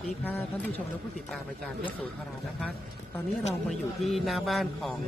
สดีค่ะท่านผู้ชมและผู้ติดตามอาจารย์ยโสธรานะคะ ตอนนี้เรามาอยู่ที่หน้าบ้านของ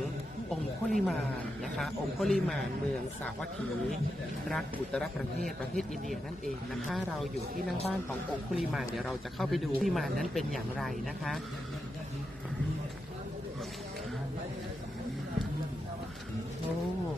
องค์คุลิมานนะคะ องค์คุลิมานเมืองสาวัตถีรัฐอุตรประเทศประเทศอินเดียนั่นเองนะคะ เราอยู่ที่หน้าบ้านขององค์คุลิมานเดี๋ยวเราจะเข้าไปดูคุลิมานนั้นเป็นอย่างไรนะคะโอ้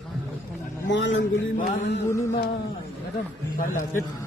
บ้านองค์คุลิมาน Malang gulima. Malang gulima. Ada kala kit. บ้านองคุลิมาน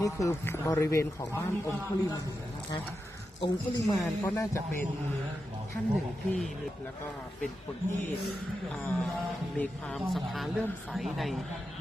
นี่คือบริเวณของบ้านองคุลิมานนะคะองคุลิมานก็น่าจะเป็นท่านหนึ่งที่แล้วก็เป็นคนที่มีความศรัทธาเลื่อมใสใน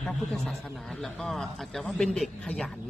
พระพุทธศาสนา แล้วก็อาจจะว่าเป็นเด็กขยัน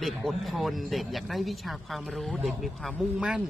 เด็กอดทน เด็กอยากได้วิชาความรู้ เด็กมีความมุ่งมั่น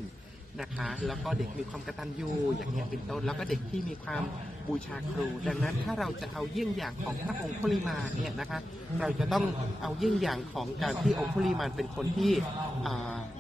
นะคะ แล้วก็เด็กมีความกตัญญูอย่างเงี้ยเป็นต้น แล้วก็เด็กที่มีความบูชาครู ดังนั้นถ้าเราจะเอาเยี่ยงอย่างของพระองค์คุลิมานเนี่ยนะคะ เราจะต้องเอาเยี่ยงอย่างของการที่องคุลิมานเป็นคนที่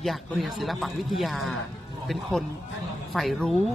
อยากเรียนศิลปวิทยา เป็นคนใฝ่รู้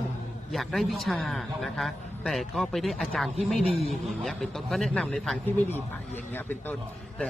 อยากได้วิชานะคะ แต่ก็ไปได้อาจารย์ที่ไม่ดีอย่างเงี้ยเป็นต้นก็แนะนำในทางที่ไม่ดีไปอย่างเงี้ยเป็นต้น แต่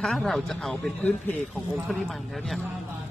ถ้าเราจะเอาเป็นพื้นเพขององคุลิมานแล้วเนี่ย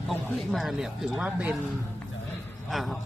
องคุลิมานเนี่ยถือว่าเป็น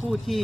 ผู้ที่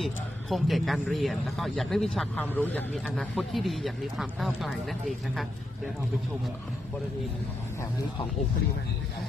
คงแก่การเรียน แล้วก็อยากได้วิชาความรู้อยากมีอนาคตที่ดีอยากมีความก้าวไกลนั่นเองนะคะเดี๋ยวเราไปชมบริเวณแถวนี้ขององค์ปริมาณนะคะ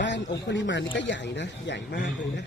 บ้านองค์ปริมาณนี่ก็ใหญ่นะ ใหญ่มากเลยนะ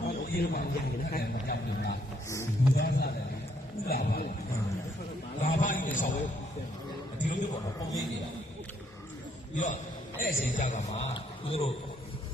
บ้านองค์ปริมาณใหญ่นะคะเยอะไอ้เสียงจากมาดูรู้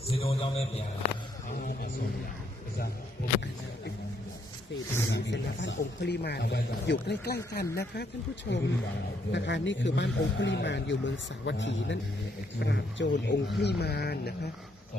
ပြီးတော့အဲ့အချိန်ကြာကမှသူတို့ဇင်တော်ကြောင်းနဲ့ပြန်လာအားမဆုံးဘူးအစား นี่เสร็จแล้วบ้านองค์พลีมานอยู่ใกล้ๆกันนะคะท่านผู้ชมนะคะ นี่คือบ้านองค์พลีมานอยู่เมืองสาวัตถีนั่นปราบโจรองค์พลีมานนะคะ ခ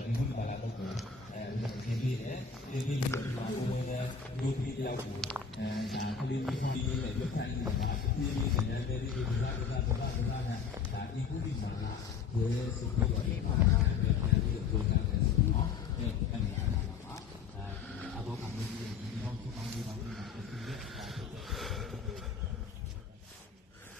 ေါ်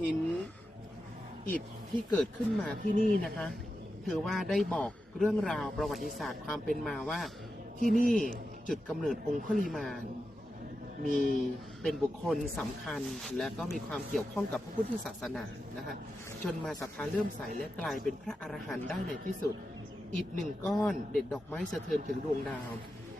หินอิฐที่เกิดขึ้นมาที่นี่นะคะ ถือว่าได้บอกเรื่องราวประวัติศาสตร์ความเป็นมาว่าที่นี่จุดกำเนิดองค์คลีมานมีเป็นบุคคลสำคัญและก็มีความเกี่ยวข้องกับพระพุทธศาสนานะคะจนมาศรัทธาเลื่อมใสและกลายเป็นพระอรหันต์ได้ในที่สุดอิฐหนึ่งก้อนเด็ดดอกไม้สะเทือนถึงดวงดาว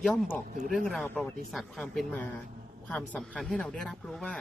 ย่อมบอกถึงเรื่องราวประวัติศาสตร์ความเป็นมา ความสำคัญให้เราได้รับรู้ว่า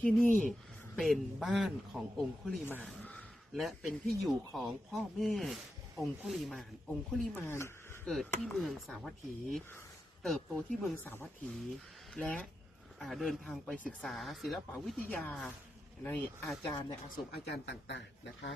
ที่นี่ เป็นบ้านขององคุลิมาน และเป็นที่อยู่ของพ่อแม่องคุลิมาน องคุลิมานเกิดที่เมืองสาวัตถี เติบโตที่เมืองสาวัตถี และเดินทางไปศึกษาศิลปวิทยา ในอาจารย์ในอาสมอาจารย์ต่างๆนะคะ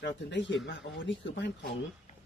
เราถึงได้เห็นว่าโอ้นี่คือบ้านของ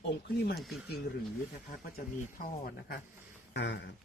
องคุลิมานจริง ๆ หรือนะคะก็จะมีท่อนะคะ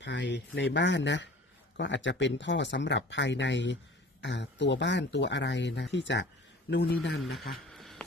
ภายในบ้านนะก็อาจจะเป็นท่อสำหรับภายใน ตัวบ้านตัวอะไรนะที่จะนู่นนี่นั่นนะคะ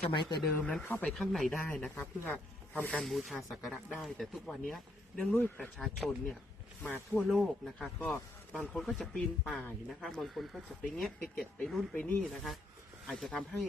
สมัยแต่เดิมนั้นเข้าไปข้างในได้นะคะเพื่อทำการบูชาสักการะได้ แต่ทุกวันนี้เนื่องด้วยประชาชนเนี่ยมาทั่วโลกนะคะ ก็บางคนก็จะปีนป่ายนะคะบางคนก็จะไปแงะไปเก็บไปนู่นไปนี่นะคะ อาจจะทำให้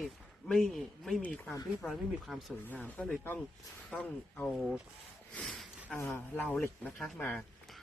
ไม่ไม่มีความเรียบร้อยไม่มีความสวยงาม ก็เลยต้องต้องเอาอ่าราเหล็กนะคะมา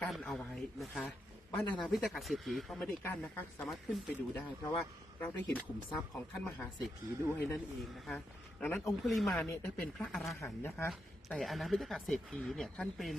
กั้นเอาไว้นะคะ บ้านอาณาวิทยาเศรษฐีก็ไม่ได้กั้นนะคะ สามารถขึ้นไปดูได้ เพราะว่าเราได้เห็นขุมทรัพย์ของท่านมหาเศรษฐีด้วยนั่นเองนะคะ ดังนั้นองคุลิมาเนี่ยได้เป็นพระอรหันต์นะคะ แต่อาณาวิทยาเศรษฐีเนี่ยท่านเป็น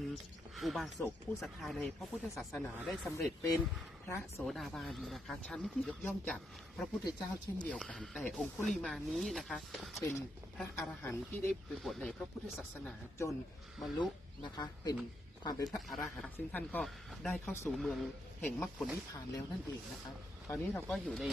อุบาสกผู้ศรัทธาในพระพุทธศาสนาได้สำเร็จเป็นพระโสดาบันนะคะ ชั้นที่ยกย่องจากพระพุทธเจ้าเช่นเดียวกัน แต่องคุลิมานี้นะคะ เป็นพระอรหันต์ที่ได้ไปบวชในพระพุทธศาสนาจนบรรลุนะคะเป็น ความเป็นพระอรหันต์ซึ่งท่านก็ได้เข้าสู่เมืองแห่งมรรคผลนิพพานแล้วนั่นเองนะคะตอนนี้เราก็อยู่ใน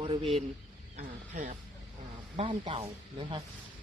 บริเวณแถบบ้านเก่านะคะ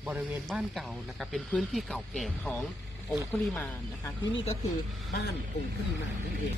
บริเวณบ้านเก่านะครับเป็นพื้นที่เก่าแก่ขององคุลิมานนะคะที่นี่ก็คือบ้านองคุลิมานนั่นเอง